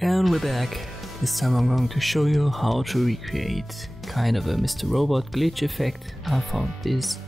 And we're back. This time I'm going to show you how to recreate kind of a Mr. Robot glitch effect. I found this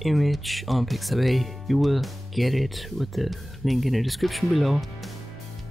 image on Pixabay. You will get it with the link in the description below.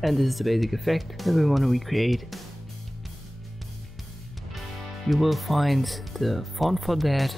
And this is the basic effect that we want to recreate. You will find the font for that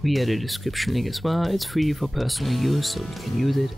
via the description link as well. It's free for personal use so you can use it.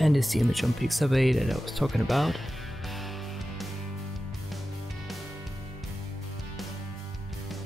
And it's the image on Pixabay that I was talking about.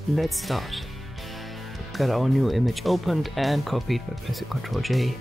Let's start. We've got our new image opened and copied by pressing Ctrl J.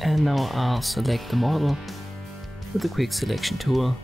And now I'll select the model with the quick selection tool.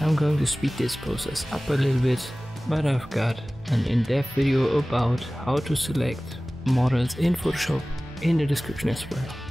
I'm going to speed this process up a little bit, but I've got an in-depth video about how to select models in Photoshop in the description as well.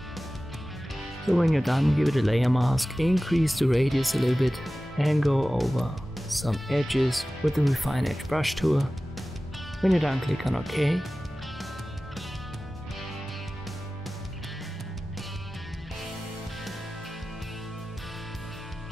So when you're done, give it a layer mask, increase the radius a little bit and go over some edges with the refine edge brush tool. When you're done, click on OK.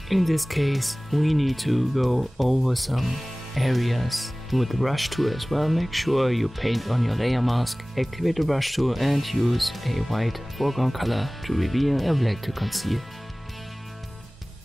In this case, we need to go over some areas with the brush tool as well. Make sure you paint on your layer mask, activate the brush tool and use a white foreground color to reveal and black to conceal.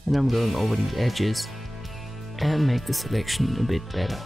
And I'm going over these edges and make the selection a bit better.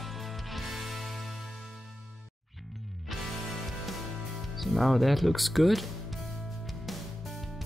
So now that looks good.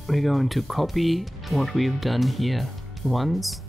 We're going to copy what we've done here once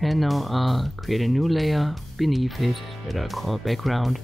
and now I'll create a new layer beneath it that I call background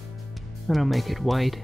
and I'll make it white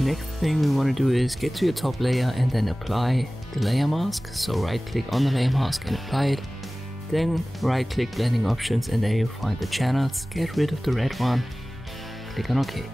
Next thing we want to do is get to your top layer and then apply the layer mask. So right click on the layer mask and apply it. Then right click blending options and there you find the channels. Get rid of the red one. Click on OK.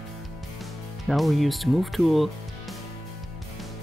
Now we use the move tool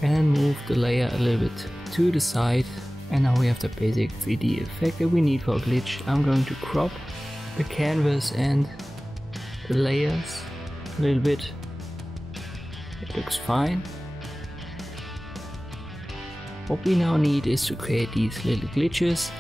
and move the layer a little bit to the side and now we have the basic 3D effect that we need for a glitch. I'm going to crop the canvas and the layers a little bit it looks fine. What we now need is to create these little glitches.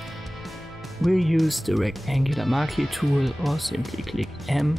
We'll use the rectangular marquee tool or simply click M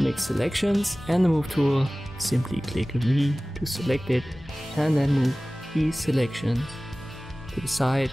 make selections and the move tool simply click V to select it and then move these selections to the side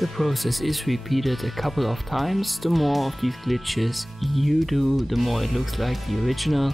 the process is repeated a couple of times. The more of these glitches you do, the more it looks like the original.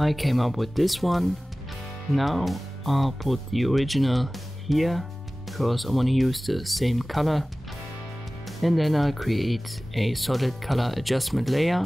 I came up with this one. Now I'll put the original here because I want to use the same color. And then I'll create a solid color adjustment layer.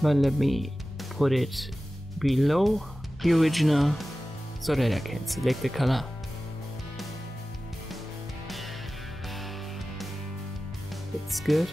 But let me put it below the original so that I can select the color. That's good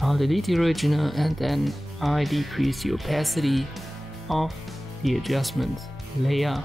I'll delete the original and then I decrease the opacity of the adjustment layer.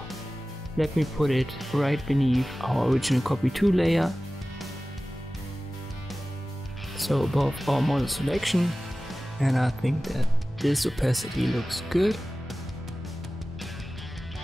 Let me put it right beneath our original copy 2 layer. So above our model selection and I think that this opacity looks good.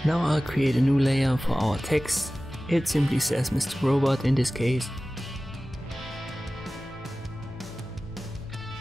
Now I'll create a new layer for our text. It simply says Mr. Robot in this case.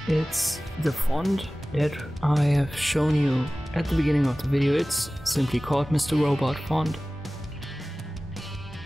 It's the font that I have shown you at the beginning of the video. It's simply called Mr. Robot font.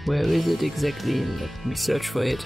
Where is it exactly? Let me search for it.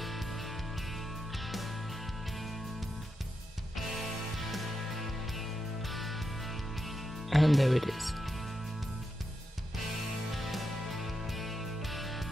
And there it is.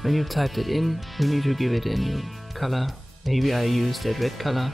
When you typed it in, we need to give it a new color. Maybe I use that red color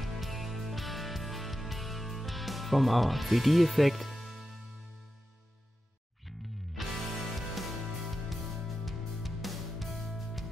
from our 3D effect.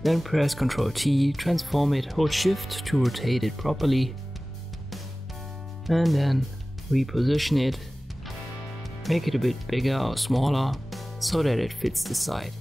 Then press Ctrl T, transform it, hold shift to rotate it properly. And then reposition it, make it a bit bigger or smaller so that it fits the side.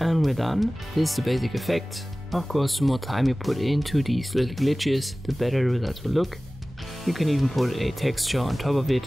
And we're done. This is the basic effect. Of course, the more time you put into these little glitches, the better the results will look. You can even put a texture on top of it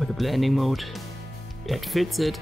with a blending mode that fits it.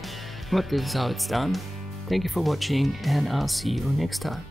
But this is how it's done. Thank you for watching and I'll see you next time.